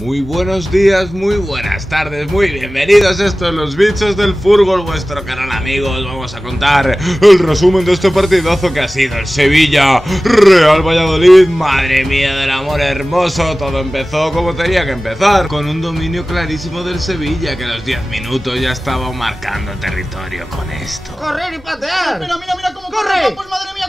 Muy buenos días, muy buenas tardes, muy bienvenidos. Esto es Los Bichos del Fútbol, vuestro canal, amigos. Vamos a contar el resumen de este partidazo que ha sido el Sevilla Real Valladolid. Madre mía del amor hermoso. Todo empezó como tenía que empezar, con un dominio clarísimo del Sevilla que a los 10 minutos ya estaba marcando territorio con esto. ¡Correr y patear! Mira, mira, mira cómo ¡Corre! corre Campos, madre mía,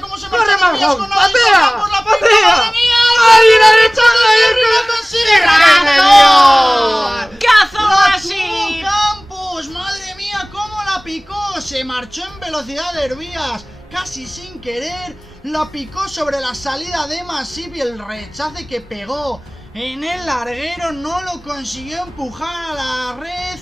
cómo se ¡Corre, marcha con la ¡Patea! Campos, la ¡Patea! madre mía. ¡Ay, la derecha de ¡Lo consigue! ¡Grande ¡Ganador! ¡Cazo ¡La así! tuvo Campos! ¡Madre mía, cómo la picó! Se marchó en velocidad de Herbías, casi sin querer. La picó sobre la salida de Masip y el rechace que pegó en el larguero no lo consiguió empujar a la red.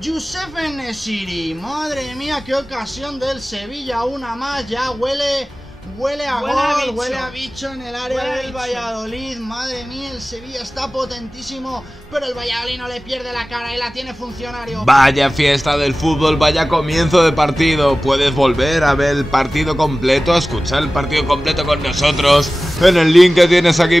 Youssef Nesiri, madre mía, qué ocasión del Sevilla, una más, ya huele, huele a Huele a gol, bicho. huele a bicho en el área Huele a del. Valladolid, madre mía, el Sevilla está potentísimo, pero el Valladolid no le pierde la cara y la tiene funcionario. Vaya fiesta del fútbol, vaya comienzo de partido. Puedes volver a ver el partido completo, a escuchar el partido completo con nosotros en el link que tienes aquí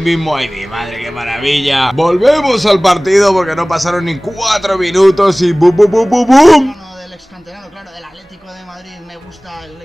mismo. ¡Ay, mi madre, qué maravilla! Volvemos al partido porque no pasaron ni cuatro minutos y ¡bum, bum, bum, bum, bum! Bueno, del ex canterano, claro, del Atlético de el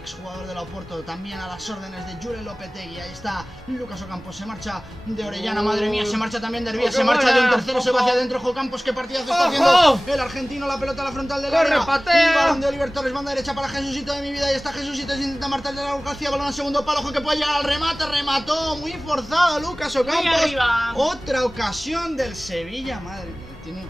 exjugador del Oporto, también a las órdenes de Jure Lopetegui, ahí está Lucas Ocampos, se marcha de Orellana, madre mía, se marcha también de Herbías, ¡Qué se marcha de un tercero, se va hacia adentro Ocampos, qué partidazo está haciendo el argentino, la pelota a la frontal del ¡Corre, área, el balón de Oliver Torres, banda derecha para Jesucito de mi vida, y está Jesucito, se intenta marcar de la García, balón al segundo palo, ojo que puede llegar al remate, remató, muy forzado Lucas Ocampos, otra ocasión del Sevilla, madre mía, tiene,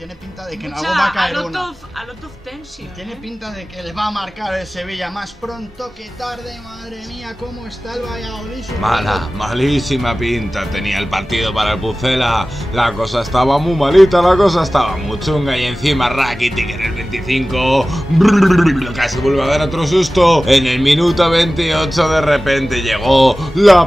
tiene pinta de que Mucha- va a a lot una. of, a lot of tension. Tiene ¿eh? pinta de que le va a marcar el Sevilla más pronto que tarde, madre mía, cómo está el Valladolid. Mala, malísima pinta tenía el partido para el Pucela. La cosa estaba muy malita, la cosa estaba muy chunga y encima Rakitic en el 25 brrr, casi vuelve a dar otro susto. En el minuto 28 de repente llegó la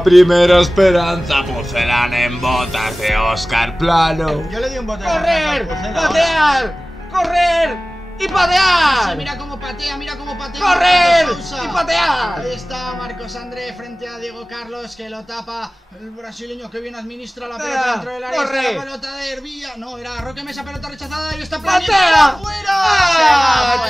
primera esperanza pucelana en botas de Oscar Plano. Yo le di un bote ¡Correr! ¡Patear! ¡Correr! ¡Y patear! Sí, mira cómo patea, mira cómo patea. ¡Correr! ¡Y patear! Ahí está Marcos André frente a Diego Carlos que lo tapa. El brasileño que bien administra la pelota Ah, dentro del área. corre. La pelota de Hervía. No, era Roque Mesa, pelota rechazada y está ¡Patea! fuera. ¡Ah,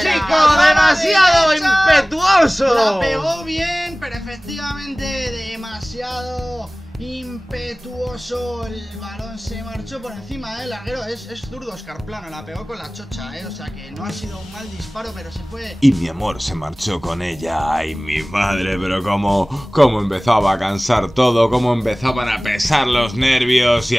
chico! ¡Demasiado impetuoso! La pegó bien, pero efectivamente demasiado impetuoso. El balón se marchó por encima del larguero. Es, es zurdo Oscar Plano, la pegó con la chocha, ¿eh? O sea que no ha sido un mal disparo, pero se fue. Y mi amor se marchó con ella. Ay, mi madre, pero cómo, cómo empezaba a cansar todo, cómo empezaban a pesar los nervios y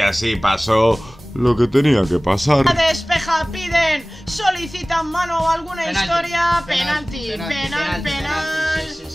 así pasó lo que tenía que pasar. Despeja, piden, solicitan mano o alguna historia. Penalti, penal, penal. Sí, sí, sí, va a haber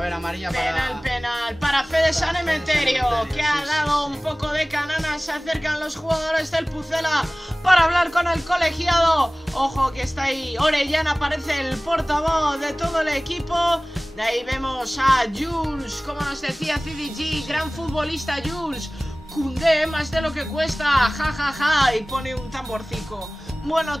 amarilla Penal, para. penal, para Fede San Emeterio, que ha dado un poco de canana, se acercan los jugadores del Pucela para hablar con el colegiado. Ojo que está ahí, Orellana parece el portavoz de todo el equipo. De ahí vemos a Jules, como nos decía CDG, gran futbolista Jules. Cundé más de lo que cuesta, ja ja ja, y pone un tamborcico. Bueno,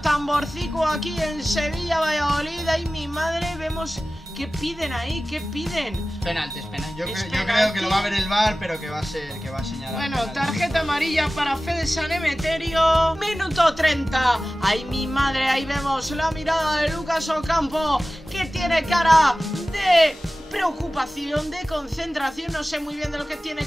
tamborcico aquí en Sevilla, Valladolid, ahí mi madre, vemos qué piden ahí, qué piden. Penalti, es penal. Yo, Es cre- yo creo penalti. que lo va a ver el bar, pero que va a ser, que va a señalar. Bueno, penalti. tarjeta amarilla para Fede San Emeterio. Minuto 30. Ay, mi madre, ahí vemos la mirada de Lucas Ocampo, que tiene cara de preocupación, de concentración. No sé muy bien de lo que tiene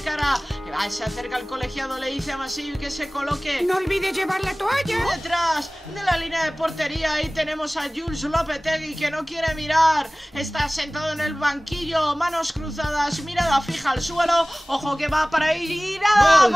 cara. Ah, se acerca al colegiado, le dice a Masip que se coloque. No olvides llevar la toalla. Detrás de la línea de portería ahí tenemos a Jules Lopetegui que no quiere mirar. Está sentado en el banquillo, manos cruzadas, mirada fija al suelo. Ojo que va para ir y ¡nada! ¡Gol!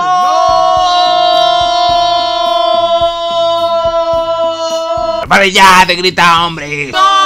¡Gol! Vale, ya, te grita, hombre. ¡Gol, gol, gol,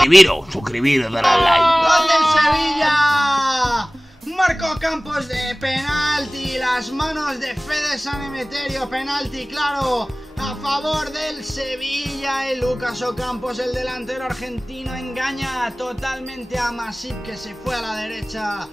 Suscribiros, suscribiros, dale al like. ¡Gol del Sevilla! Marco Campos de penalti, las manos de Fede San Emeterio, penalti claro, a favor del Sevilla y Lucas Ocampos, el delantero argentino, engaña totalmente a Masip que se fue a la derecha.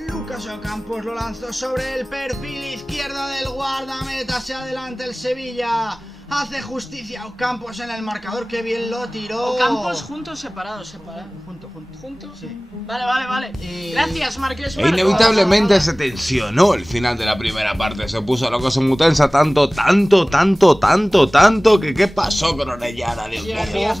Lucas Ocampos lo lanzó sobre el perfil izquierdo del guardameta, hacia adelante el Sevilla. Hace justicia a Ocampos en el marcador, que bien lo tiró. O campos juntos, separados, separados. Junto, junto. ¿Juntos? Sí. Vale, vale, vale. Y- Gracias, Marqués E Marcos. inevitablemente se tensionó el final de la primera parte, se puso la cosa muy tensa, tanto, tanto, tanto, tanto, tanto, que qué pasó con Orellana Si Herbías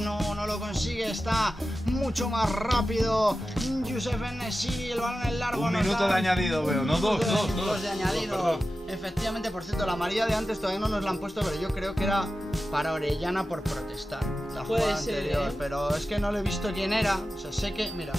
no, no lo consigue, está mucho más rápido. Yusef Enesiri, el balón en largo. Un minuto de añadido veo, no dos, dos, minutos dos. de añadido. Efectivamente, por cierto, la María de antes todavía no nos la han puesto, pero yo creo que era para Orellana por protestar. La Puede jugada ser, anterior, ¿eh? pero es que no le he visto quién era. O sea, sé que, mira,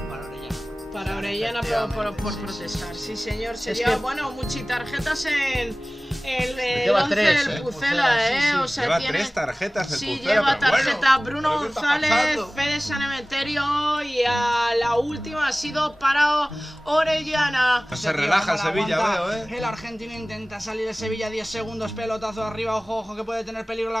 para Orellana. Para Orellana por, por, por Sí, sí, protestar, sí, señor. Es Sería, que- bueno, muchitarjetas en el, Lleva 11 tres, del eh, Pucela, sí, ¿eh? sí. O sea, Lleva tiene... tres tarjetas el Sí, Pucela, lleva bueno, tarjeta Bruno ¿pero qué está González? Fede Sanemeterio y a la última ha sido para Orellana. No Este se relaja el Sevilla, aguanta. veo, eh. El argentino intenta salir de Sevilla 10 segundos, pelotazo arriba, ojo, ojo, que puede tener peligro la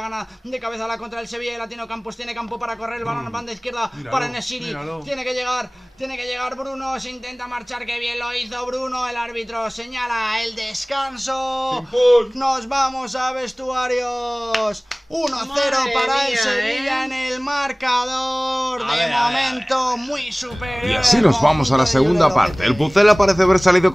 gana de cabeza la contra el Sevilla. El Latino Campos tiene campo para correr, el balón banda izquierda Míralo, para Nesiri. Tiene que llegar, tiene que llegar Bruno, se intenta marchar, que bien lo hizo Bruno. El árbitro señala el descanso. Nos vamos a vestuarios. 1-0 Madre para el Sevilla ¿eh? en el marcador. A de ver, a ver, a ver. momento, muy superior. Y así el nos vamos a la segunda parte. El. Pucela parece haber salido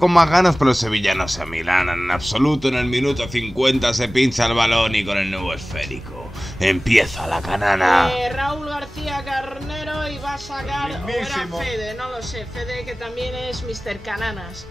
con más ganas, pero el Sevilla no se amilana en absoluto. En el minuto 50 se pincha el balón y con el nuevo esférico empieza la canana. Eh, Raúl García Carnero y va a sacar o era mismísimo. Fede, no lo sé, Fede que también es Mr. Cananas.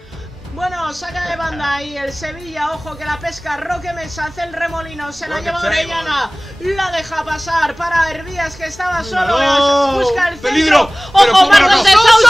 Bueno, saca de banda ahí el Sevilla, ojo que la pesca, Roque Mesa hace el remolino, se la lleva. Orellana, la deja pasar para Hervías que estaba solo, No. busca el centro, Peligro, ojo. Marcos de. Sousa,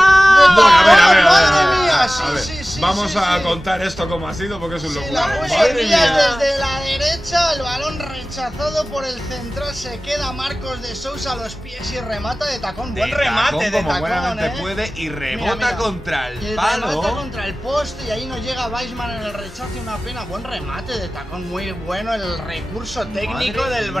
a ver, a ver, a ver, Madre a ver, mía, a sí, ver. sí, sí, Vamos sí, a sí. contar esto como ha sido porque es un Sí, locura. la desde la derecha, el balón rechazado por el central, se queda Marcos de Sousa a los pies y remata de tacón. Buen remate tacón, de como tacón, ¿eh? puede y rebota Mira, mira. contra Y el el palo. remata contra el poste y ahí nos llega Weisman en el rechazo y una pena. Buen remate de tacón, muy bueno el recurso técnico Madre del mía,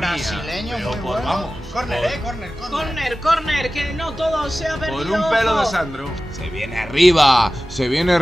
brasileño, pero muy por bueno. vamos, corner, por- eh, corner, corner. Corner, corner, que no todo se ha perdido. Por un pelo de. Sandro. Se viene arriba, se viene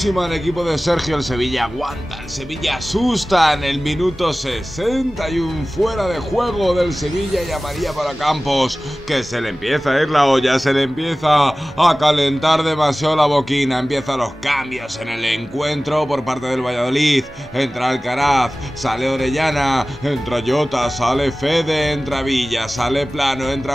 arribísima el equipo de Sergio. El Sevilla aguanta, el Sevilla asusta en el minuto 61. Fuera de juego del Sevilla y a María para Campos. Que se le empieza a ir la olla, se le empieza a calentar demasiado la boquina. Empiezan los cambios en el encuentro por parte del Valladolid. Entra Alcaraz, sale Orellana, entra Jota, sale Fede, entra Villa, sale Plano, entra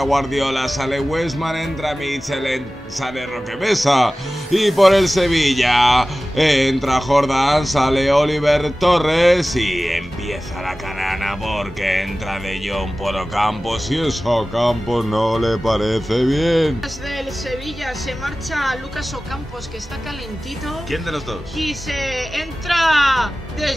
Guardiola, sale Westman, entra Mitchell, en- sale Roque Mesa. Y por el Sevilla entra Jordán, sale Oliver Torres y empieza la canana porque entra De Jong por Ocampos y eso a Campos no le parece bien. Desde el Sevilla se marcha Lucas Ocampos que está calentito. ¿Quién de los dos? Y se entra De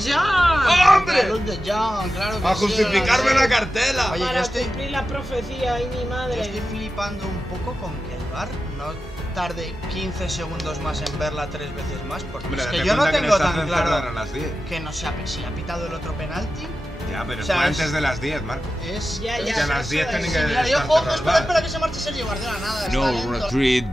Jong ¡Hombre! Luz de Young, claro que A justificarme sí. la cartela. Oye, yo para estoy, cumplir la profecía y mi yo madre. estoy flipando un poco con que el bar no tarde 15 segundos más en verla tres veces más. Porque Hombre, es que yo no tengo tan claro cerrar a las 10. que no se ha, si ha pitado el otro penalti. Ya, pero O sea, fue es- antes de las 10, Marco. Es. Ya, ya, que a las 10 es. tienen Sí, que estar ojo, espera, espera que se marche Sergio Guardiola, nada. No retreat,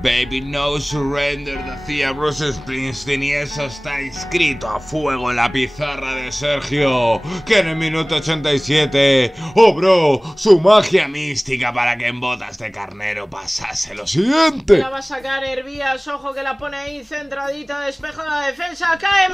baby, no surrender, decía Bruce Springsteen y eso está inscrito a fuego en la pizarra de Sergio, que en el minuto 87 obró su magia mística para que en botas de carnero pasase lo siguiente. La va a sacar Hervías, ojo que la pone ahí centradita, despeja la defensa, cae ¡Qué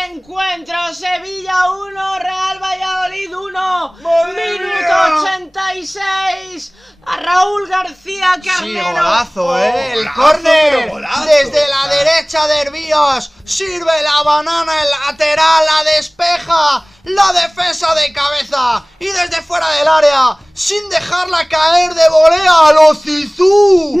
encuentro. Sevilla 1, Real Valladolid 1, ¡Madre minuto mía! 86. A Raúl García Sí, Carnero. golazo, eh. El Golazo, córner golazo. desde la derecha de Hervías. Sirve la banana, el lateral, la despeja. La defensa de cabeza. Y desde fuera del área, sin dejarla caer de volea a los Zizú.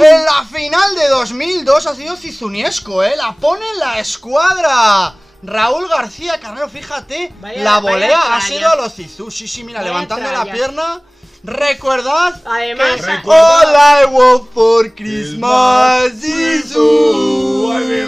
En la final de 2002 ha sido Zizuniesco, eh. La pone en la escuadra. Raúl García Carnero, fíjate, Vaya- la volea ha sido a los Zizú. Sí, sí, mira, Vaya levantando la pierna. Recordad Además, que All I want for Christmas is you.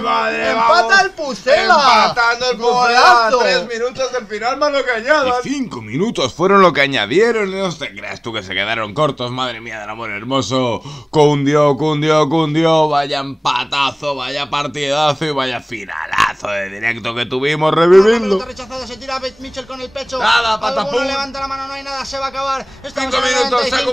Madre! Empata vamos. el Pucela. Empatando el Pucela. Tres minutos del final más lo que añadan. Y cinco minutos fueron lo que añadieron. No te creas tú que se quedaron cortos. Madre mía del amor hermoso. Cundió, cundió, cundió. Vaya empatazo, vaya partidazo y vaya finalazo de directo que tuvimos. Pelota rechazada, se tira Mitchell con el pecho. Nada, patapum. Levanta la mano, no hay nada, se va a acabar. Estamos Cinco minutos, se ha 95.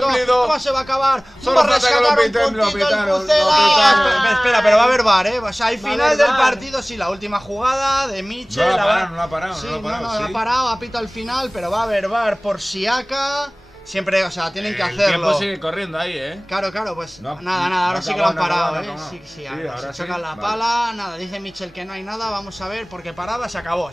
cumplido. ¿Cómo se va a acabar? Solo va a falta que lo rescatar un puntito el Pucela. Espera, pero va a haber bar, ¿eh? Sea, al final del partido, sí, la última jugada de Mitchell. No la ha parado, no la ha parado, Sí, no la ha parado, no, no, la sí. ha parado, ha pitado al final, pero va a haber bar por Siaka. Siempre, o sea, tienen que El hacerlo. tiempo sigue corriendo ahí, ¿eh? Claro, claro, pues No, nada, nada, ahora ha sí que lo han parado, no ¿eh? Sí, sí, Sí, ahora, ahora se chocan la vale. pala, nada, dice Mitchell que no hay nada, vamos a ver, porque paraba, se acabó,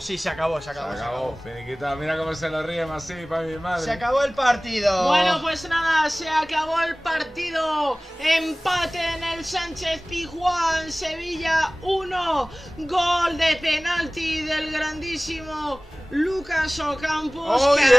sí, se acabó, se acabó. Se Se acabó, finiquita. Mira cómo se lo ríe más para mi madre. Se acabó el partido. Bueno, pues nada, se acabó el partido. Empate en el Sánchez Pizjuán, Sevilla 1. Gol de penalti del grandísimo Lucas Ocampos, Oh, yes.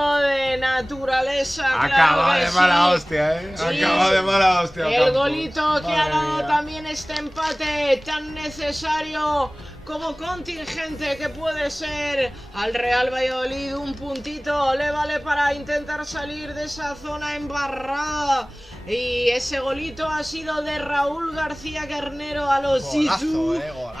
de naturaleza. Acaba de mala sí. hostia, eh. Sí. Acaba de mala hostia. El Ocampos. golito que ha dado también este empate tan necesario como contingente que puede ser al Real Valladolid un puntito le vale para intentar salir de esa zona embarrada y ese golito ha sido de Raúl García Carnero a los Golazo, Zizou. eh, golazo.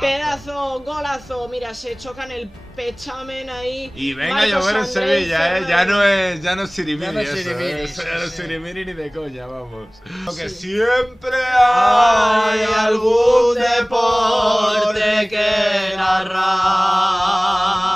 pedazo golazo mira se chocan el pechamen ahí Y venga a llover en Sevilla, eh. Ya Ferrer. no es, ya no es sirimiri Ya no es eso, sirimiri, eh. Eso ya no es sí. sirimiri ni de coña, vamos. Lo que Sí. siempre Hay hay algún deporte que narrar.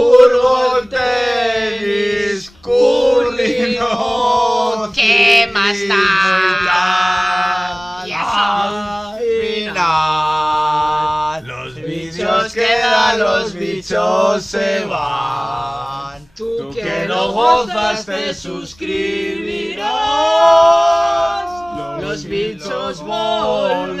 ¿Qué más da? Y al final, Los bichos quedan, los bichos se van. Tú que que no gozas te suscribirás. Los bichos volverán.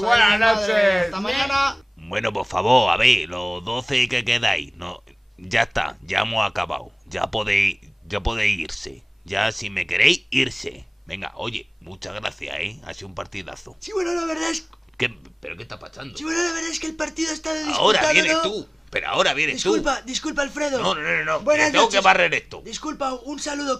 Buenas noches. Hasta mañana. Bueno, por favor, a ver, los 12 que quedáis, no, ya está, ya hemos acabado, ya podéis, ya podéis irse, ya si me queréis irse. Venga, oye, muchas gracias, eh, ha sido un partidazo. Sí, bueno, la verdad es, ¿Qué, ¿Pero qué está pasando? sí, bueno, la verdad es que el partido está disputado, Ahora vienes ¿no? tú, pero ahora vienes Disculpa, disculpa, Alfredo. tú. No, no, no, no, Buenas tengo noches. que barrer esto. Disculpa, un saludo,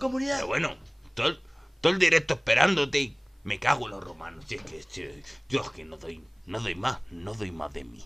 comunidad. Pero bueno, todo el, todo el directo esperándote. Me cago en los romanos, si es que si- yo es que no doy, no doy más, no doy más de mí.